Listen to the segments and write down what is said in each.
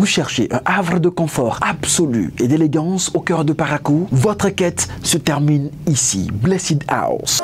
Vous cherchez un havre de confort absolu et d'élégance au cœur de Parakou Votre quête se termine ici. Blessed House.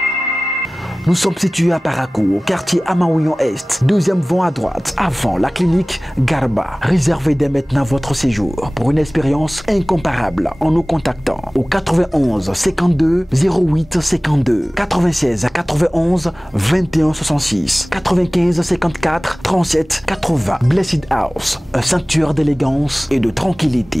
Nous sommes situés à Parakou, au quartier Amaouillon Est, deuxième vent à droite, avant la clinique Garba. Réservez dès maintenant votre séjour pour une expérience incomparable en nous contactant au 91 52 08 52 96 91 21 66 95 54 37 80 Blessed House, un sanctuaire d'élégance et de tranquillité.